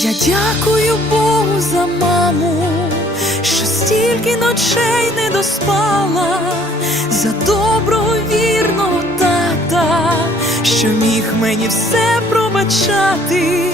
Я дякую Богу за маму, що стільки ночей не доспала, за доброго вірного тата, що міг мені все пробачати.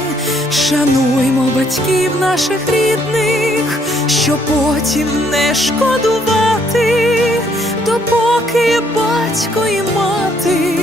Шануймо батьків наших рідних, що потім не шкодувати, допоки є батько і мати,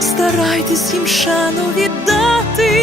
старайтесь їм шану віддати,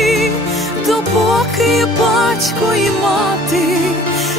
допоки батько і мати,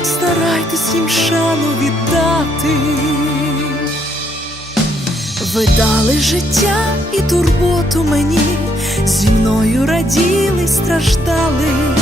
старайтесь їм шану віддати. Ви дали життя і турботу мені, зі мною раділи, страждали,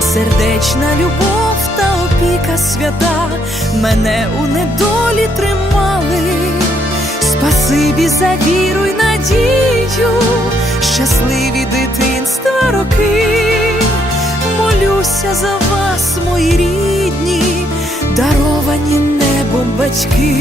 сердечна любов та опіка свята мене у недолі тримали. Спасибі за віру й надію, щасливі дитинства роки. Молюся за вас, мої рідні, даровані небом батьки.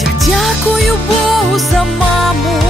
Я дякую Богу за маму,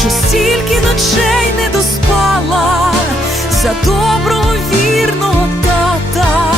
що стільки ночей не доспала, за доброго вірного тата,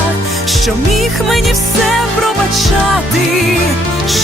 що міг мені все пробачати.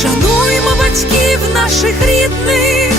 Шануймо батьків наших рідних,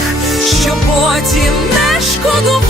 що потім не шкодувати,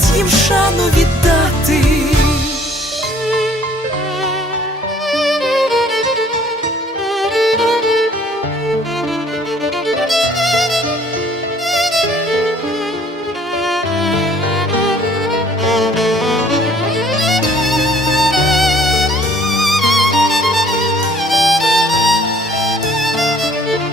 старайтесь їм шану віддати. Я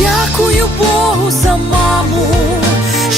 дякую Богу за маму,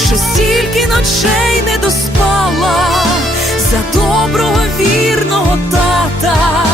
що стільки ночей не доспала, за доброго вірного тата,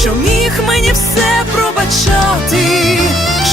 що міг мені все пробачати.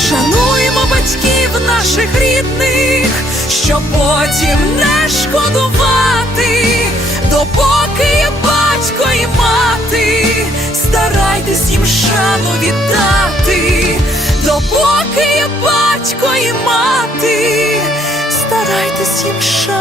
Шануємо батьків наших рідних, що потім не шкодувати, допоки є батько і мати, старайтесь їм шану віддати, допоки є батько і мати, старайтесь їм шану віддати.